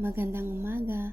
Magandang umaga.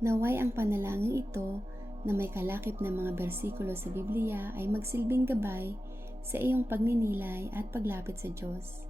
Naway ang panalangin ito na may kalakip na mga bersikulo sa Biblia ay magsilbing gabay sa iyong pagninilay at paglapit sa Diyos.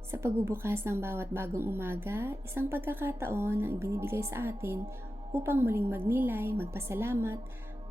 Sa pagbubukas ng bawat bagong umaga, isang pagkakataon ang ibinibigay sa atin upang muling magnilay, magpasalamat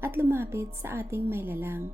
at lumapit sa ating may lalang.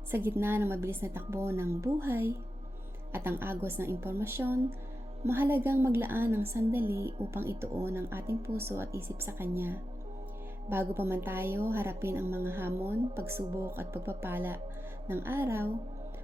Sa gitna ng mabilis na takbo ng buhay at ang agos ng impormasyon, mahalagang maglaan ng sandali upang ituon ang ating puso at isip sa Kanya. Bago pa man tayo harapin ang mga hamon, pagsubok at pagpapala ng araw,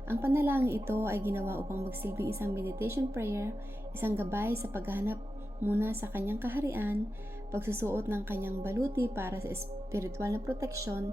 ang panalangin ito ay ginawa upang magsilbing isang meditation prayer, isang gabay sa paghahanap muna sa kanyang kaharian, pagsusuot ng kanyang baluti para sa espiritual na proteksyon,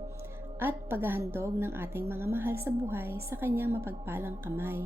at paghahandog ng ating mga mahal sa buhay sa kanyang mapagpalang kamay.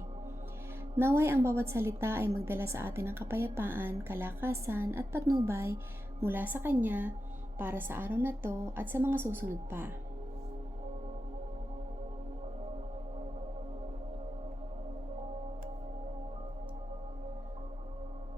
Naway ang bawat salita ay magdala sa atin ng kapayapaan, kalakasan at patnubay mula sa Kanya para sa araw na to at sa mga susunod pa.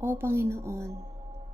O Panginoon,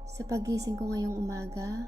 sa pagising ko ngayong umaga,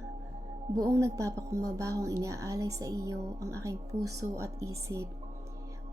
buong nagpapakumbaba kong iniaalay sa iyo ang aking puso at isip.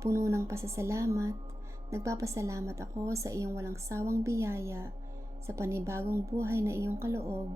Puno ng pasasalamat, nagpapasalamat ako sa iyong walang sawang biyaya, sa panibagong buhay na iyong kaloob,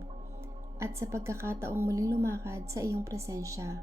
at sa pagkakataong muling lumakad sa iyong presensya.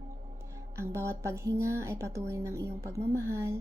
Ang bawat paghinga ay patuloy ng iyong pagmamahal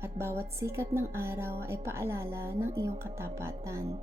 at bawat sikat ng araw ay paalala ng iyong katapatan.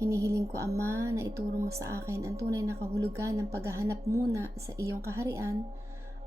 Hinihiling ko, Ama, na ituro mo sa akin ang tunay na kahulugan ng paghahanap muna sa iyong kaharian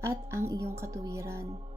at ang iyong katuwiran.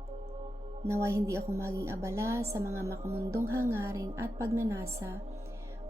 Naway hindi ako maging abala sa mga makamundong hangarin at pagnanasa,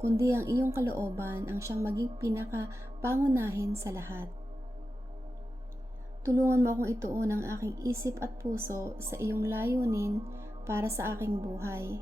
kundi ang iyong kalooban ang siyang maging pinakapangunahin sa lahat. Tulungan mo akong ituon ang aking isip at puso sa iyong layunin para sa aking buhay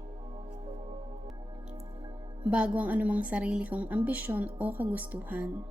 bago ang anumang sarili kong ambisyon o kagustuhan.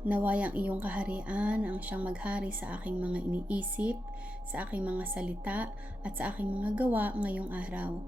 Naway ang iyong kaharian ang siyang maghari sa aking mga iniisip, sa aking mga salita at sa aking mga gawa ngayong araw.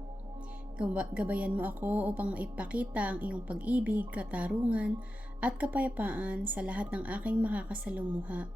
Gabayan mo ako upang maipakita ang iyong pag-ibig, katarungan at kapayapaan sa lahat ng aking makakasalumuha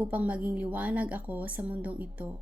upang maging liwanag ako sa mundong ito.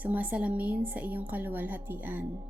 Sumasalamin sa iyong kaluwalhatian.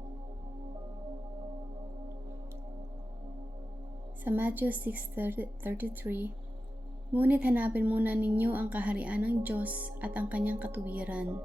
Sa Matthew 6.33, Ngunit hanapin muna ninyo ang kaharian ng Diyos at ang kanyang katuwiran,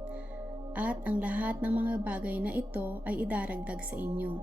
at ang lahat ng mga bagay na ito ay idaragdag sa inyo.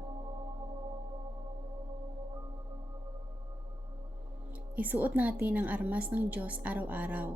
Isuot natin ang armas ng Diyos araw-araw.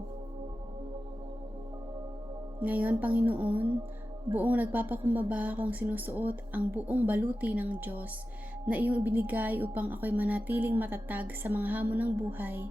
Ngayon, Panginoon, buong nagpapakumbaba akong sinusuot ang buong baluti ng Diyos na iyong ibinigay upang ako'y manatiling matatag sa mga hamon ng buhay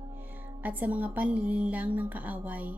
at sa mga panlilinlang ng kaaway.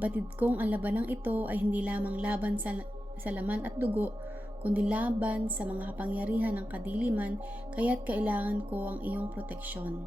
Batid kong ang labanang ito ay hindi lamang laban sa, sa laman at dugo, kundi laban sa mga kapangyarihan ng kadiliman, kaya't kailangan ko ang iyong proteksyon.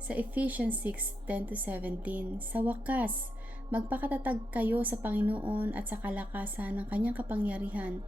Sa Ephesians 6:10-17, sa wakas, magpakatatag kayo sa Panginoon at sa kalakasan ng kanyang kapangyarihan.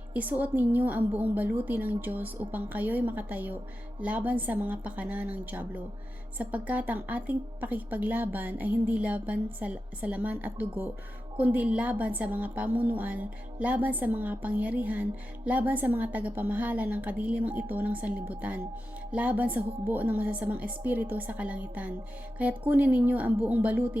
Isuot ninyo ang buong baluti ng Diyos upang kayo'y makatayo laban sa mga pakana ng Diablo, sapagkat ang ating pakikipaglaban ay hindi laban sa, sa laman at dugo, kundi laban sa mga pamunuan, laban sa mga pangyarihan, laban sa mga tagapamahala ng kadilimang ito ng sanlibutan, laban sa hukbo ng masasamang espiritu sa kalangitan. Kaya't kunin ninyo ang buong baluti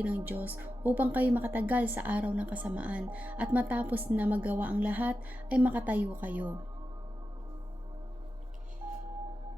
ng Diyos upang kayo makatagal sa araw ng kasamaan at matapos na magawa ang lahat ay makatayo kayo.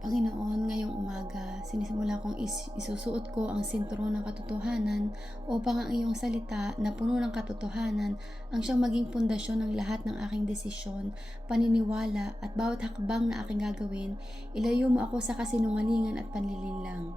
Panginoon, ngayong umaga, sinisimula kong is- isusuot ko ang sinturon ng katotohanan upang ang iyong salita na puno ng katotohanan ang siyang maging pundasyon ng lahat ng aking desisyon, paniniwala at bawat hakbang na aking gagawin, ilayo mo ako sa kasinungalingan at panlilinlang.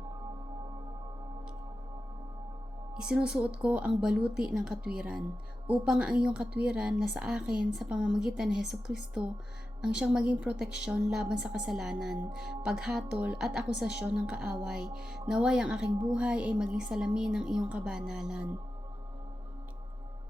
Isinusuot ko ang baluti ng katwiran upang ang iyong katwiran na sa akin sa pamamagitan ni Heso Kristo ang siyang maging proteksyon laban sa kasalanan, paghatol at akusasyon ng kaaway. Naway ang aking buhay ay maging salamin ng iyong kabanalan.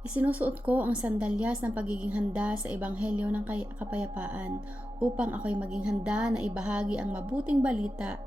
Isinusuot ko ang sandalyas ng pagiging handa sa ebanghelyo ng kapayapaan upang ako'y maging handa na ibahagi ang mabuting balita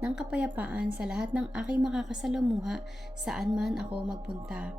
ng kapayapaan sa lahat ng aking makakasalamuha saan man ako magpunta.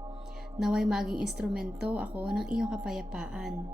Naway maging instrumento ako ng iyong kapayapaan.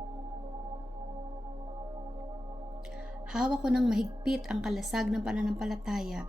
Hawak ko ng mahigpit ang kalasag ng pananampalataya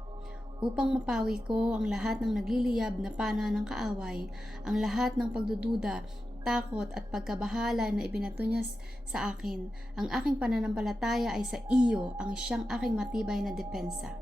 upang mapawi ko ang lahat ng nagliliyab na pana ng kaaway, ang lahat ng pagdududa, takot at pagkabahala na ibinato niya sa akin. Ang aking pananampalataya ay sa iyo, ang siyang aking matibay na depensa.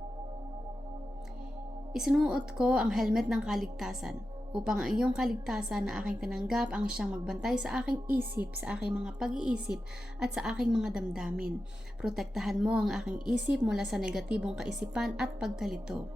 Isinuot ko ang helmet ng kaligtasan upang ang iyong kaligtasan na aking tinanggap ang siyang magbantay sa aking isip, sa aking mga pag-iisip at sa aking mga damdamin. Protektahan mo ang aking isip mula sa negatibong kaisipan at pagkalito.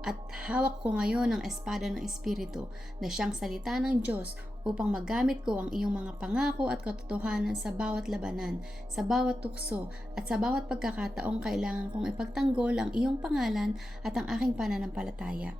At hawak ko ngayon ang espada ng Espiritu na siyang salita ng Diyos upang magamit ko ang iyong mga pangako at katotohanan sa bawat labanan, sa bawat tukso at sa bawat pagkakataong kailangan kong ipagtanggol ang iyong pangalan at ang aking pananampalataya.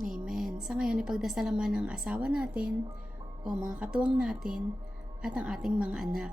Amen. Sa ngayon, ipagdasal naman ang asawa natin o mga katuwang natin at ang ating mga anak.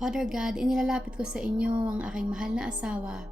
Father God, inilalapit ko sa inyo ang aking mahal na asawa.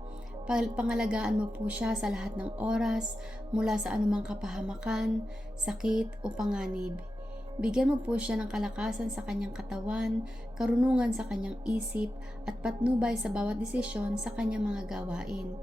Pangalagaan mo po siya sa lahat ng oras mula sa anumang kapahamakan, sakit o panganib. Bigyan mo po siya ng kalakasan sa kanyang katawan, karunungan sa kanyang isip, at patnubay sa bawat desisyon sa kanyang mga gawain.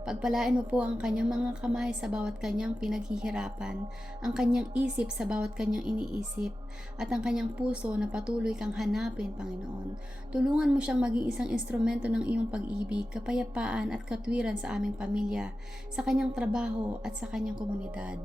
Pagpalain mo po ang kanyang mga kamay sa bawat kanyang pinaghihirapan, ang kanyang isip sa bawat kanyang iniisip, at ang kanyang puso na patuloy kang hanapin, Panginoon. Tulungan mo siyang maging isang instrumento ng iyong pag-ibig, kapayapaan at katwiran sa aming pamilya, sa kanyang trabaho at sa kanyang komunidad.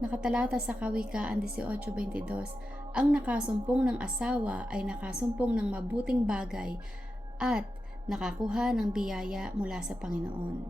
Nakatalata sa Kawikaan 18.22, ang nakasumpong ng asawa ay nakasumpong ng mabuting bagay at nakakuha ng biyaya mula sa Panginoon.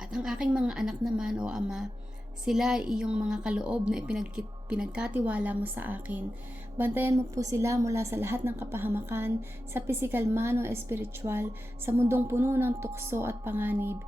At ang aking mga anak naman o ama, sila ay iyong mga kaloob na ipinag- pinagkatiwala mo sa akin. Bantayan mo po sila mula sa lahat ng kapahamakan, sa physical man o espiritual, sa mundong puno ng tukso at panganib.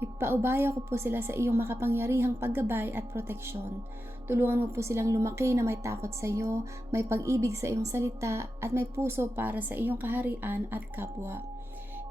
Ipaubaya ko po sila sa iyong makapangyarihang paggabay at proteksyon. Tulungan mo po silang lumaki na may takot sa iyo, may pag-ibig sa iyong salita, at may puso para sa iyong kaharian at kapwa.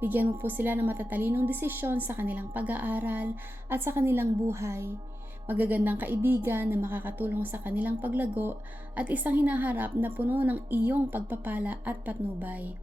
Bigyan mo po sila ng matatalinong desisyon sa kanilang pag-aaral at sa kanilang buhay. Magagandang kaibigan na makakatulong sa kanilang paglago at isang hinaharap na puno ng iyong pagpapala at patnubay.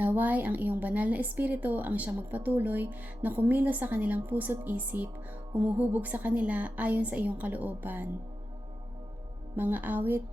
Naway ang iyong banal na espiritu ang siyang magpatuloy na kumilos sa kanilang puso't isip, humuhubog sa kanila ayon sa iyong kalooban. Mga awit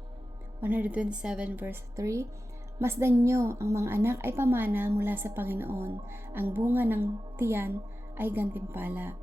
127 verse 3 Masdan nyo ang mga anak ay pamana mula sa Panginoon. Ang bunga ng tiyan ay gantimpala.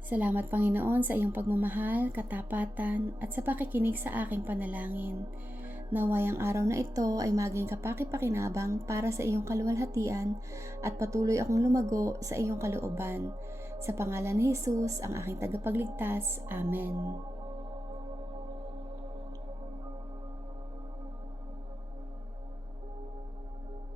Salamat Panginoon sa iyong pagmamahal, katapatan at sa pakikinig sa aking panalangin. Naway ang araw na ito ay maging kapakipakinabang para sa iyong kaluwalhatian at patuloy akong lumago sa iyong kalooban. Sa pangalan ni Jesus, ang aking tagapagligtas. Amen.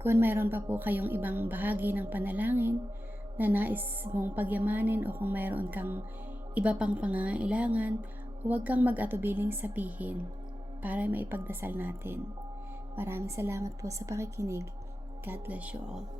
Kung mayroon pa po kayong ibang bahagi ng panalangin na nais mong pagyamanin o kung mayroon kang iba pang pangangailangan, huwag kang mag-atubiling sabihin para maipagdasal natin. Maraming salamat po sa pakikinig. God bless you all.